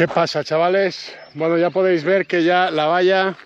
¿Qué pasa, chavales? Bueno, ya podéis ver que ya la valla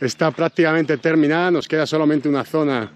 está prácticamente terminada. Nos queda solamente una zona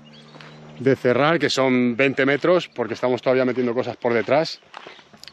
de cerrar, que son 20 metros, porque estamos todavía metiendo cosas por detrás,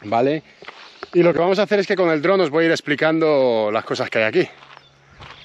¿vale? Y lo que vamos a hacer es que con el dron os voy a ir explicando las cosas que hay aquí,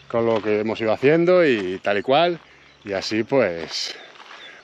con lo que hemos ido haciendo y tal y cual, y así pues,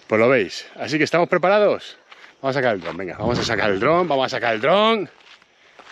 pues lo veis. Así que estamos preparados. Vamos a sacar el dron, venga, vamos a sacar el dron, vamos a sacar el dron.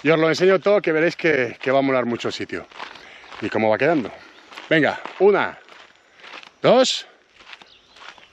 Y os lo enseño todo que veréis que, que va a molar mucho el sitio. Y cómo va quedando. Venga, una, dos,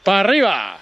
para arriba.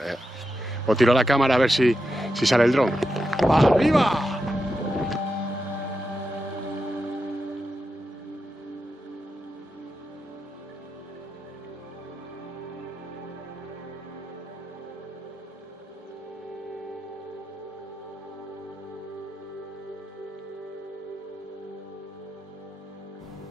Eh, o tiro la cámara a ver si, si sale el dron. ¡Para arriba!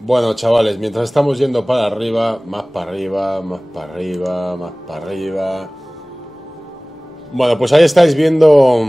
Bueno, chavales, mientras estamos yendo para arriba, más para arriba, más para arriba, más para arriba. Bueno, pues ahí estáis viendo.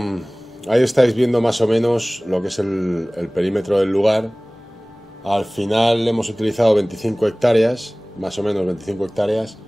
Ahí estáis viendo más o menos lo que es el, perímetro del lugar. Al final hemos utilizado 25 hectáreas, más o menos 25 hectáreas.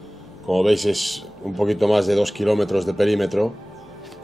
Como veis es un poquito más de 2 kilómetros de perímetro.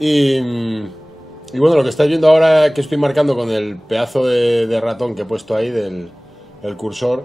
Y, y, bueno, lo que estáis viendo ahora que estoy marcando con el pedazo de ratón que he puesto ahí del, el cursor,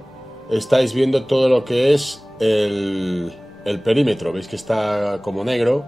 estáis viendo todo lo que es el, el perímetro. Veis que está como negro,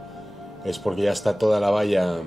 es porque ya está toda la valla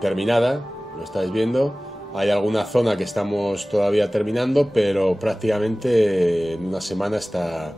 terminada, lo estáis viendo. Hay alguna zona que estamos todavía terminando, pero prácticamente en una semana está,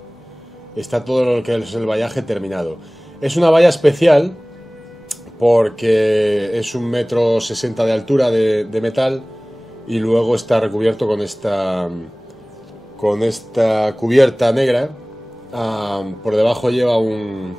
está todo lo que es el vallaje terminado. Es una valla especial porque es un metro sesenta de altura de, de metal y luego está recubierto con esta con esta cubierta negra. por debajo lleva un,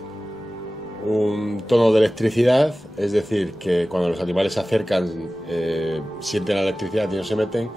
tono de electricidad, es decir, que cuando los animales se acercan eh, sienten la electricidad y no se meten.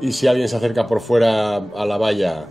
Y si alguien se acerca por fuera a la valla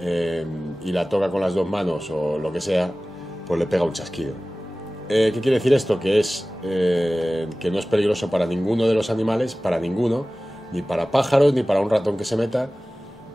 eh, y la toca con las dos manos o lo que sea, pues le pega un chasquido. Eh, ¿Qué quiere decir esto? Que es que no es peligroso para ninguno de los animales, para ninguno, ni para pájaros, ni para un ratón que se meta,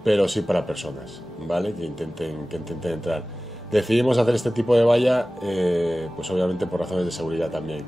pero sí para personas, ¿vale? Que intenten, que intenten entrar. Decidimos hacer este tipo de valla, eh, pues obviamente por razones de seguridad también.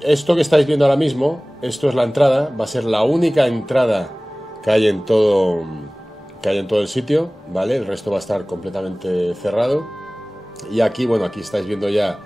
esto que estáis viendo ahora mismo, esto es la entrada, va a ser la única entrada que hay en todo, que hay en todo el sitio, ¿vale? El resto va a estar completamente cerrado. Y aquí, bueno, aquí estáis viendo ya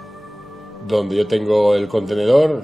donde yo tengo el contenedor,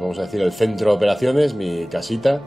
vamos a decir el centro de operaciones, mi casita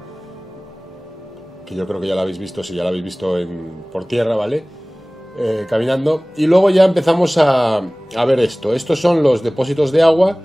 que yo creo que ya la habéis visto, si ya la habéis visto por tierra, ¿vale? Eh, caminando. Y luego ya empezamos a, a ver esto. Estos son los depósitos de agua.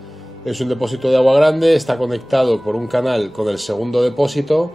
Es un depósito de agua grande, está conectado por un canal con el segundo depósito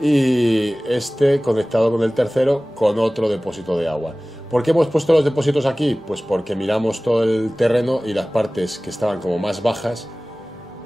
y este conectado con el tercero con otro depósito de agua. ¿Por qué hemos puesto los depósitos aquí? Pues porque miramos todo el terreno y las partes que estaban como más bajas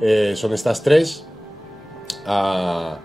eh, son estas tres. Ah,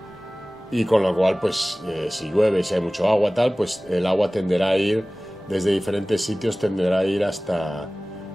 y con lo cual pues eh, si llueve, si hay mucho agua tal, pues el agua tenderá a ir desde diferentes sitios, tenderá a ir hasta,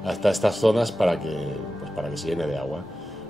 hasta estas zonas para que, pues, para que se llene de agua.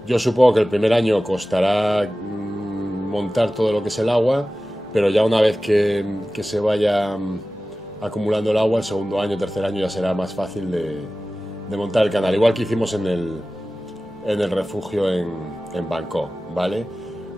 Yo supongo que el primer año costará mm, montar todo lo que es el agua, pero ya una vez que, que, se vaya mm, acumulando el agua, el segundo año, tercer año ya será más fácil de, montar el canal, igual que hicimos en el, en el refugio en, en Bangkok, ¿vale?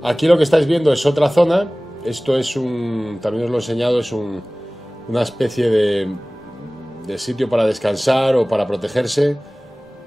Aquí lo que estáis viendo es otra zona. Esto es un, también os lo he enseñado, es una especie de, sitio para descansar o para protegerse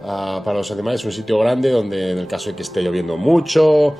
ah, para los animales. Un sitio grande donde en el caso de que esté lloviendo mucho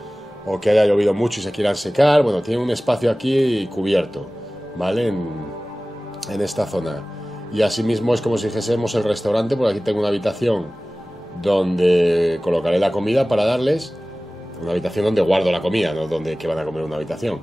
o que haya llovido mucho y se quieran secar, bueno, tiene un espacio aquí cubierto, ¿vale? En, en esta zona. Y asimismo es como si dijésemos el restaurante, porque aquí tengo una habitación donde colocaré la comida para darles una habitación donde guardo la comida, no donde que van a comer una habitación.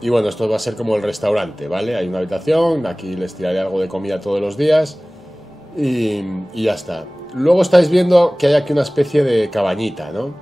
y bueno, esto va a ser como el restaurante, ¿vale? Hay una habitación, aquí les tiraré algo de comida todos los días y, ya está. Luego estáis viendo que hay aquí una especie de cabañita, ¿no?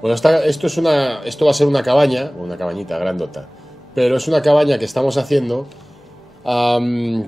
Bueno, esto, es una, esto va a ser una cabaña, una cabañita grandota, pero es una cabaña que estamos haciendo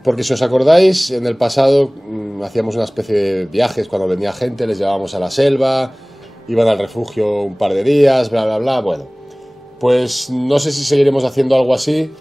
porque si os acordáis, en el pasado mm, hacíamos una especie de viajes cuando venía gente, les llevábamos a la selva, iban al refugio un par de días, bla, bla, bla. Bueno, pues no sé si seguiremos haciendo algo así,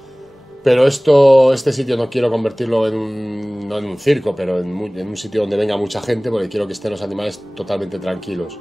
pero esto, este sitio no quiero convertirlo en un, no en un circo, pero en, un sitio donde venga mucha gente, porque quiero que estén los animales totalmente tranquilos.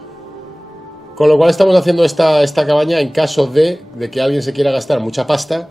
Con lo cual estamos haciendo esta, esta cabaña en caso de que alguien se quiera gastar mucha pasta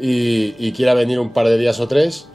y, quiera venir un par de días o tres,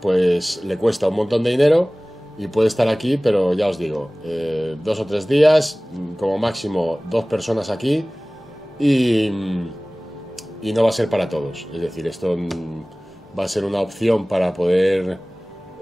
pues le cuesta un montón de dinero y puede estar aquí, pero ya os digo, eh, dos o tres días, como máximo dos personas aquí y, y no va a ser para todos. Es decir, esto va a ser una opción para poder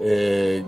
eh,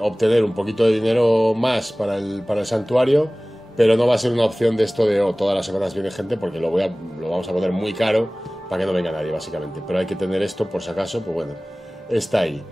obtener un poquito de dinero más para el, para el santuario pero no va a ser una opción de esto de oh, todas las semanas viene gente porque lo, voy a, lo vamos a poner muy caro para que no venga nadie, básicamente. Pero hay que tener esto por si acaso, pues bueno, está ahí.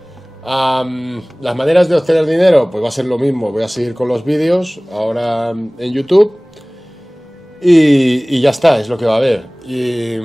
Las maneras de obtener dinero, pues va a ser lo mismo. Voy a seguir con los vídeos ahora en YouTube. Y, ya está, es lo que va a haber. Y,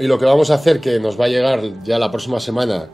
y, lo que vamos a hacer, que nos va a llegar ya la próxima semana,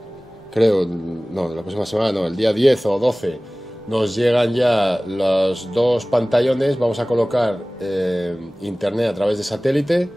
creo, no, la próxima semana no, el día 10 o 12 nos llegan ya los dos pantallones, vamos a colocar eh, internet a través de satélite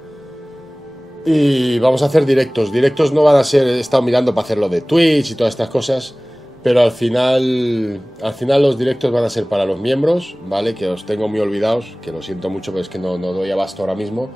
y vamos a hacer directos. Directos no van a ser, he estado mirando para hacerlo de Twitch y todas estas cosas, pero al final, al final los directos van a ser para los miembros, ¿vale? Que os tengo muy olvidados, que lo siento mucho, pero es que no, no doy abasto ahora mismo.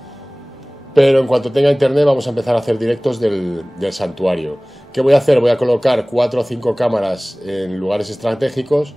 Pero en cuanto tenga internet vamos a empezar a hacer directos del, del santuario. ¿Qué voy a hacer? Voy a colocar cuatro o cinco cámaras en lugares estratégicos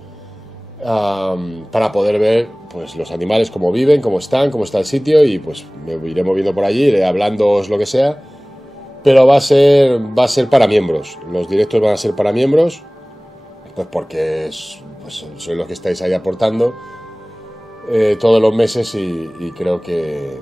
para poder ver pues los animales cómo viven, cómo están, cómo está el sitio y pues me iré moviendo por allí, iré hablándoos lo que sea, pero va a ser va a ser para miembros. Los directos van a ser para miembros, pues porque pues, sois los que estáis ahí aportando eh, todos los meses y, creo que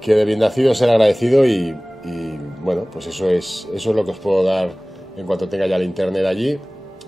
que de bien nacido ser agradecido y, y bueno pues eso es eso es lo que os puedo dar en cuanto tenga ya el internet allí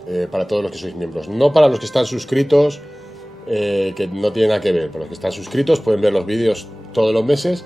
eh, para todos los que sois miembros. No para los que están suscritos, eh, que no tiene nada que ver. Para los que están suscritos pueden ver los vídeos todos los meses,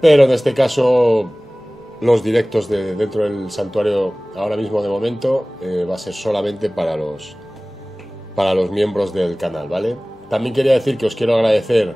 pero en este caso los directos de, dentro del santuario ahora mismo de momento eh, va a ser solamente para los para los miembros del canal, ¿vale? También quería decir que os quiero agradecer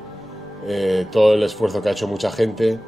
todo el esfuerzo que ha hecho mucha gente,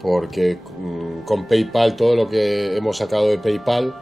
porque mm, con PayPal, todo lo que hemos sacado de PayPal,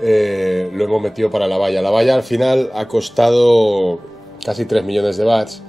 eh, lo hemos metido para la valla. La valla al final ha costado casi 3 millones de bats,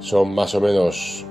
son más o menos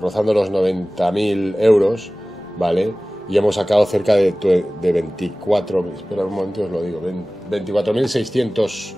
rozando los 90.000 euros, ¿vale? Y hemos sacado cerca de, de 24, espera un momento os lo digo, 24.600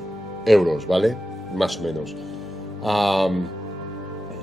euros, ¿vale? Más o menos.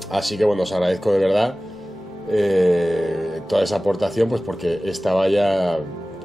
así que bueno, os agradezco de verdad eh, toda esa aportación, pues porque esta valla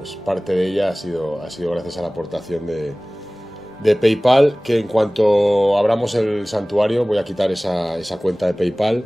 pues parte de ella ha sido, ha sido gracias a la aportación de, de PayPal, que en cuanto abramos el santuario voy a quitar esa, esa cuenta de PayPal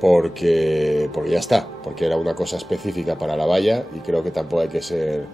porque, porque ya está, porque era una cosa específica para la valla y creo que tampoco hay que ser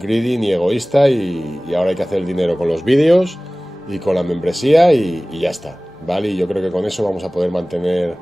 greedy ni egoísta y, ahora hay que hacer el dinero con los vídeos y con la membresía y, ya está, ¿vale? Y yo creo que con eso vamos a poder mantener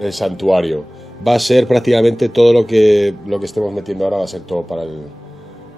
el santuario va a ser prácticamente todo lo que, lo que estemos metiendo ahora, va a ser todo para el,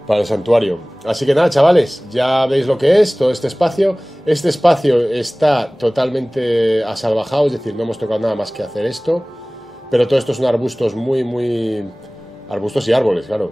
para el santuario. Así que nada, chavales, ya veis lo que es todo este espacio. Este espacio está totalmente asalvajado, es decir, no hemos tocado nada más que hacer esto. Pero todo esto son arbustos muy, muy... Arbustos y árboles, claro.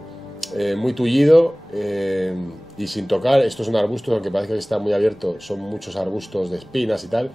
Eh, muy tullido eh, y sin tocar. Estos son arbustos, aunque parece que está muy abierto, son muchos arbustos de espinas y tal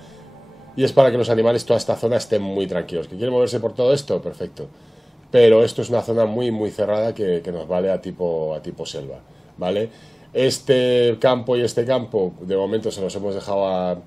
y es para que los animales, toda esta zona, estén muy tranquilos. ¿Que quieren moverse por todo esto? Perfecto. Pero esto es una zona muy, muy cerrada que, nos vale a tipo, a tipo selva, ¿vale? Este campo y este campo, de momento se los hemos dejado a...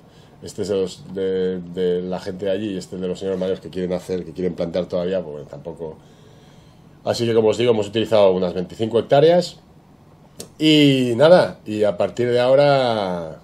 Este es de, la gente de allí y este de los señores mayores que quieren hacer, que quieren plantar todavía, pues tampoco... Así que como os digo, hemos utilizado unas 25 hectáreas y nada, y a partir de ahora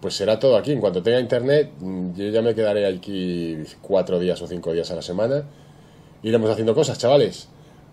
pues será todo aquí. En cuanto tenga internet, mm, yo ya me quedaré aquí cuatro días o cinco días a la semana. Iremos haciendo cosas, chavales.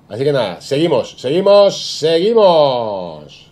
Así que nada, seguimos, seguimos, seguimos.